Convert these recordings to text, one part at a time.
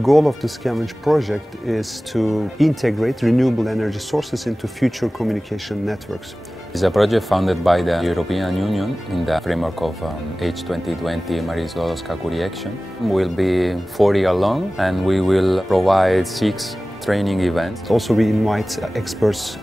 goal of the Scavenge project is to integrate renewable energy sources into future communication networks. It's a project funded by the European Union in the framework of um, H2020 Marie Sklodowska Action. We'll be four year long and we will provide six training events. Also we invite experts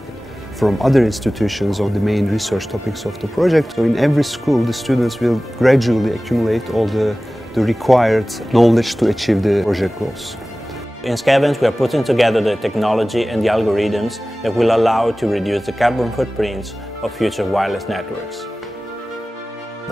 from other institutions on the main research topics of the project. So in every school the students will gradually accumulate all the, the required knowledge to achieve the project goals. In Scavenge, we are putting together the technology and the algorithms that will allow to reduce the carbon footprints of future wireless networks.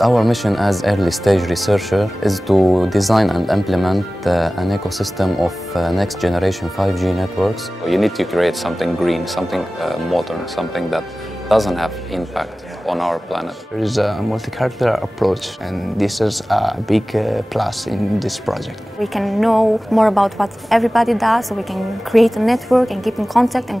Our mission as early stage researcher is to design and implement uh, an ecosystem of uh, next generation 5G networks. You need to create something green, something uh, modern, something that doesn't have impact on our planet. There is a multi-character approach and this is a big uh, plus in this project. We can know more about what everybody does, so we can create a network and keep in contact and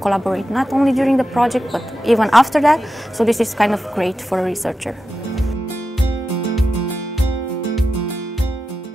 collaborate not only during the project but even after that. So this is kind of great for a researcher.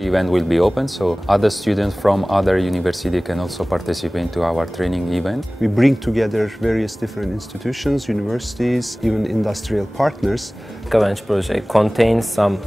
Event will be open, so other students from other university can also participate to our training event. We bring together various different institutions, universities, even industrial partners. Scavenge project contains some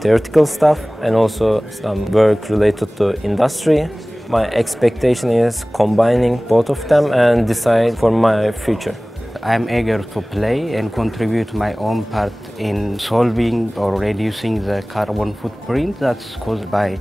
theoretical stuff and also some work related to industry. My expectation is combining both of them and decide for my future. I'm eager to play and contribute my own part in solving or reducing the carbon footprint that's caused by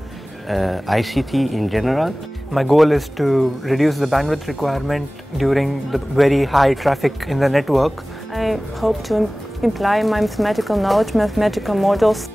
uh, ICT in general. My goal is to reduce the bandwidth requirement during the very high traffic in the network. I hope to imply my mathematical knowledge, mathematical models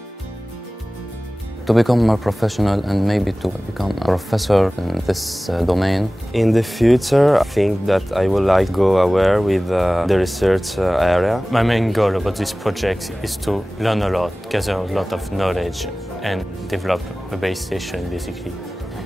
to become more professional and maybe to become a professor in this uh, domain. In the future, I think that I would like to go aware with uh, the research uh, area. My main goal about this project is to learn a lot, gather a lot of knowledge and develop a base station basically.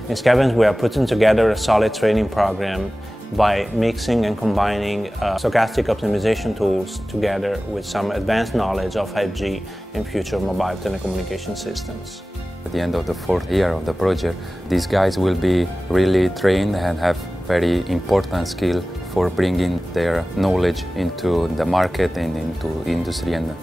In Scavenge, we are putting together a solid training program by mixing and combining uh, stochastic optimization tools together with some advanced knowledge of 5G and future mobile telecommunication systems. At the end of the fourth year of the project, these guys will be really trained and have very important skill for bringing their knowledge into the market and into industry and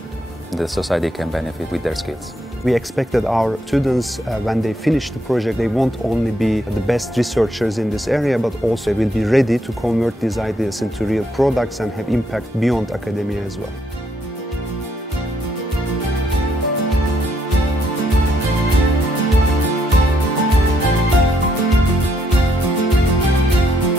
the society can benefit with their skills. We expect that our students, uh, when they finish the project, they won't only be the best researchers in this area, but also will be ready to convert these ideas into real products and have impact beyond academia as well.